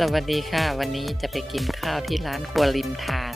สวัสดีค่ะ วันนี้จะไปกินข้าวที่ร้านครัวริมทาน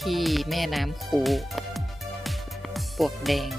ที่แม่น้ำคูปวกแดง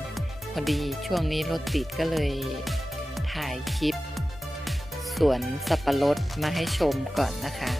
พอดีช่วงนี้รถติดก็เลยถ่ายคลิป สวนสับปะรดมาให้ชมก่อนนะคะ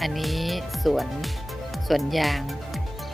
อันนี้สวนสวนยาง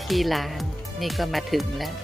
ที่ร้านนี่ก็มาถึงแล้ว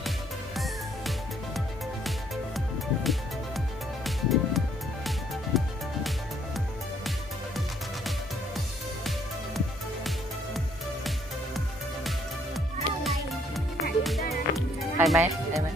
ไปไหมไปไหม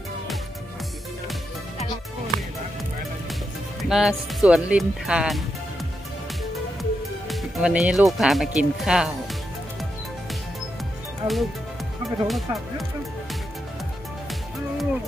มาสวนริมทาน วันนี้ลูกพามากินข้าว เอาลูกเข้าไปโทรศัพท์เนี่ย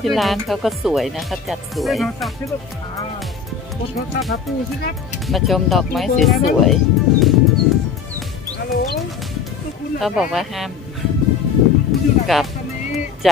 ที่ร้านเขาก็สวยนะเขาจัดสวย โทรศัพท์ที่ลูกอ้าบนโทรศัพท์หาปูสิครับ มาชมดอกไม้สวยฮัลโหลพวคุณๆหรเขาบอกว่าห้ามกับใจ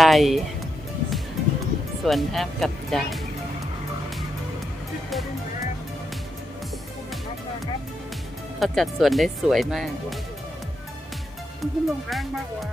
สวนห้ามกับใจที่ตัวลุงแอนคุณทำนะครับเขาจัดสวนได้สวยมากคุณลงแพงมากกว่า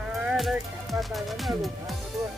ได้กลับบ้านได้แล้วนะลูกพามาด้วย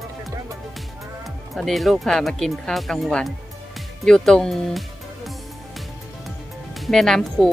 โอเคแม่มาลูกพาตอนนี้ลูกพามากินข้าวกลางวัน อยู่ตรง แม่น้ำคู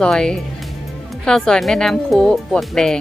ซอย ข้าวซอยแม่น้ำคูปวกแดง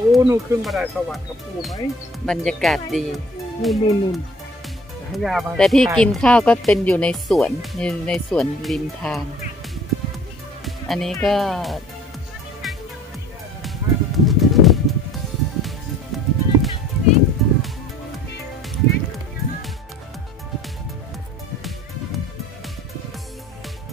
โอ้นูขึ้นมาได้สวัสดิ์กับปู่ไหมบรรยากาศดี นู่นนู่นนู่นให้ยามาแต่ที่กินข้าวก็เป็นอยู่ในสวนในสวนริมทาง อันนี้ก็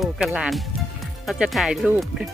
ปู่กับหลานเขาจะถ่ายรูปกัน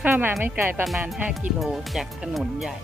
เข้ามาไม่ไกลประมาณ 5 กิโลจากถนนใหญ่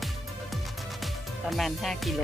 ประมาณ 5 กิโล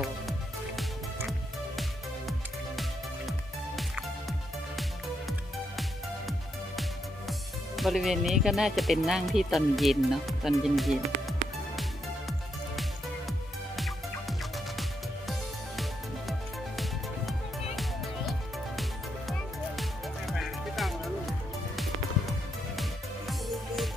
บริเวณนี้ก็น่าจะเป็นนั่งที่ตอนเย็นเนาะตอนเย็นเย็น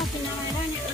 อกินอะไรได้เนี่ย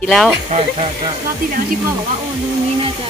อีกแล้วใช่ใช่ใช่รอบที่แล้วที่พ่อบอกว่าโอ้ลุงนี้น่าจะ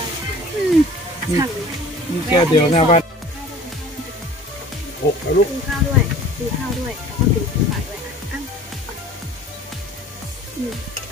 ฉันนี่แก้วเดียวหน้าบ้านหกแล้วลูกกินข้าวด้วยกินข้าวด้วยแล้วก็กินข้าวด้วยอะ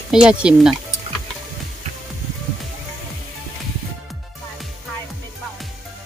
ให้ย่าชิมหน่อย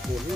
โอ้โห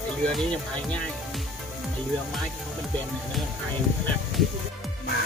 ไอเรือนี้ยังพายง่ายไอเรือไม้ที่เขาเป็นเป็นๆเนี่ยนะพายหนักมา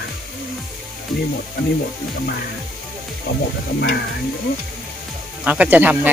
อันนี้หมด อันนี้หมดมันก็มาพอหมดแล้วก็มาอันนี้เราก็จะทำไง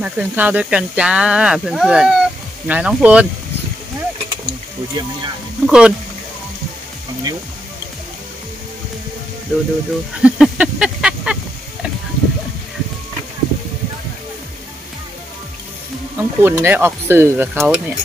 มากินข้าวด้วยกันจ้า เพื่อนๆไงน้องคุณ ดูเยี่ยมไม่ยากน้องคุณสองนิ้ว ดูดูดูน้องคุณได้ออกสื่อกับเขาเนี่ย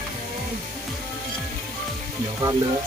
เดี๋ยวก็เลอะ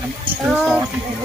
น้ำเป็นซอสอีกเดี๋ยว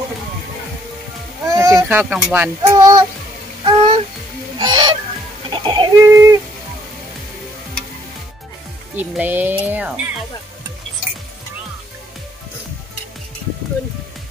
มากินข้าวกลางวันออิ่มแล้ว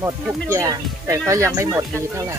หมดทุกอย่าง แต่ก็ยังไม่หมดดีเท่าไหร่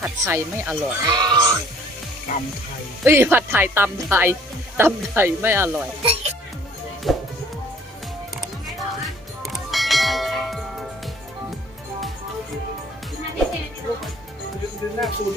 ผัดไทยไม่อร่อยตำไทยเอ้ยผัดไทยตำไทยตำไทยไม่อร่อย ดึงหน้าซูน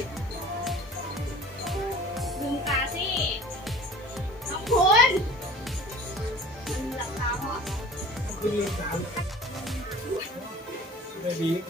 มั